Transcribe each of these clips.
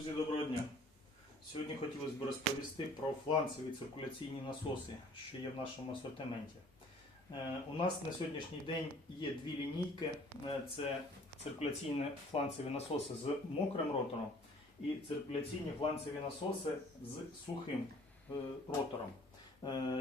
Друзі, доброго дня! Сьогодні хотілося б розповісти про фланцеві циркуляційні насоси, що є в нашому асортименті. Е, У нас на сьогоднішній день є дві лінійки: Е, це циркуляційні фланцеві насоси з мокрим ротором і циркуляційні фланцеві насоси з сухим е, ротором.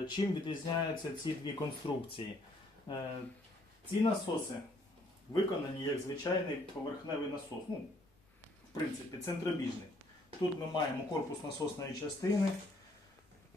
Чим відрізняються ці дві конструкції? Ці насоси виконані як звичайний поверхневий насос. Ну, в принципі, центробіжний. Тут ми маємо корпус насосної частини.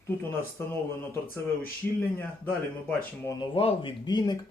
Тут у нас встановлено торцеве ущільнення. Далі ми бачимо новал, відбійник.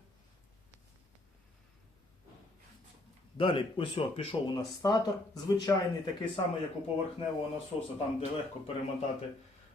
Далі ось о, пішов у нас статор звичайний, такий самий, як у поверхневого насосу, там де легко перемотати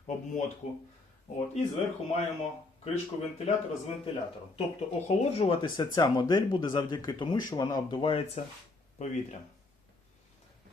обмотку. От. І зверху маємо кришку вентилятора з вентилятором. Тобто охолоджуватися ця модель буде завдяки тому, що вона обдувається повітрям.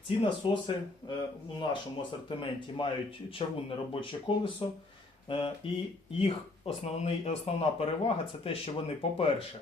Ці насоси е, у нашому асортименті мають чавунне робоче колесо, е, і їх основний, основна перевага це те, що вони, по-перше,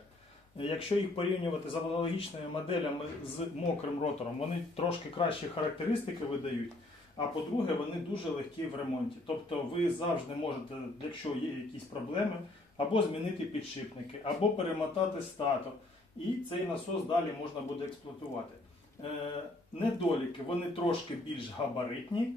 якщо їх порівнювати з аналогічними моделями з мокрим ротором, вони трошки кращі характеристики видають. А по-друге, вони дуже легкі в ремонті. Тобто ви завжди можете, якщо є якісь проблеми, або змінити підшипники, або перемотати статор. І цей насос далі можна буде експлуатувати. Е, Недоліки, вони трошки більш габаритні.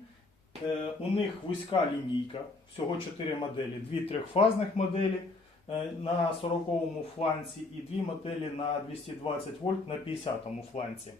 Е, У них вузька лінійка, всього 4 моделі, дві трьохфазних моделі е, на 40-му фланці і дві моделі на 220 вольт на 50-му фланці.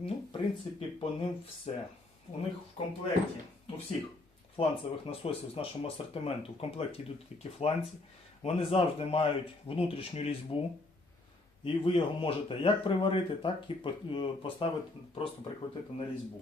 Ну, в принципі, по ним все. У них в комплекті, у всіх фланцевих насосів з нашого асортименту, в комплекті йдуть такі фланці. Вони завжди мають внутрішню різьбу. І ви його можете як приварити, так і е, поставити, просто прикрутити на різьбу.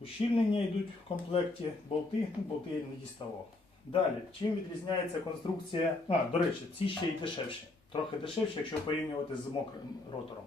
Ущільнення йдуть в комплекті, болти, ну, болти я не діставав. Далі, чим відрізняється конструкція. А, до речі, ці ще й дешевші. Трохи дешевші, якщо порівнювати з мокрим ротором.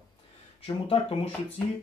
Чому так? Тому що ці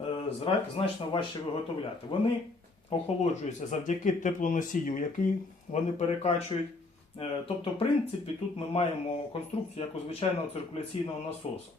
е, значно важче виготовляти. Вони охолоджуються завдяки теплоносію, який вони перекачують. Е, Тобто, в принципі, тут ми маємо конструкцію як у звичайного циркуляційного насосу.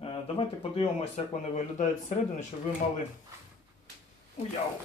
Е, Давайте подивимося, як вони виглядають зсередини, щоб ви мали уяву.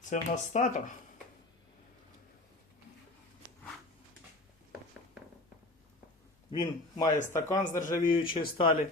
Це в нас статор. Він має стакан з нержавіючої сталі.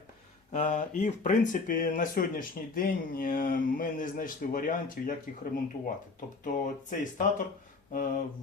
Е, І, в принципі, на сьогоднішній день е, ми не знайшли варіантів, як їх ремонтувати. Тобто цей статор, е,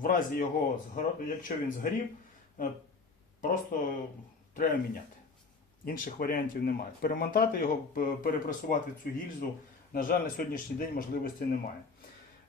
в разі його, якщо він згорів, просто треба міняти. Інших варіантів немає. Перемотати його, перепресувати цю гільзу, на жаль, на сьогоднішній день можливості немає.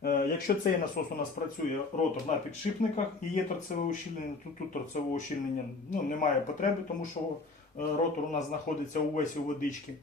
Якщо цей насос у нас працює ротор на підшипниках і є торцеве ущільнення, то тут торцевого ущільнення ну, немає потреби, тому що ротор у нас знаходиться увесь у водички.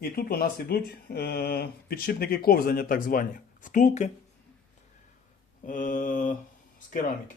І тут у нас йдуть е, підшипники ковзання, так звані, втулки е, з кераміки.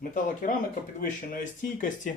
Металокераміка підвищеної стійкості.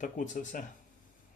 Таку це все,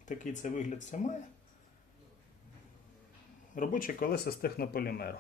такий це вигляд все має. Робоче колеса з технополімеру.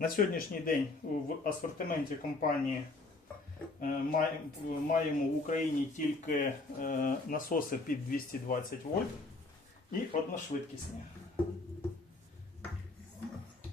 На сьогоднішній день в асортименті компанії е, маємо в Україні тільки е, насоси під 220 вольт і одношвидкісні.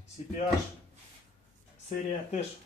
CPH серія теж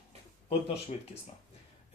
одношвидкісна.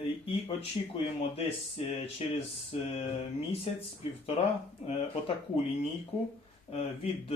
Е, І очікуємо десь через місяць-півтора отаку лінійку від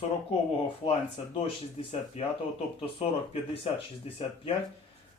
40-го фланця до 65-го, тобто 40, 50, 65,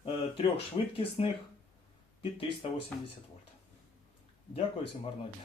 трьох трьохшвидкісних під 380 вольт. Дякую всім гарного дня.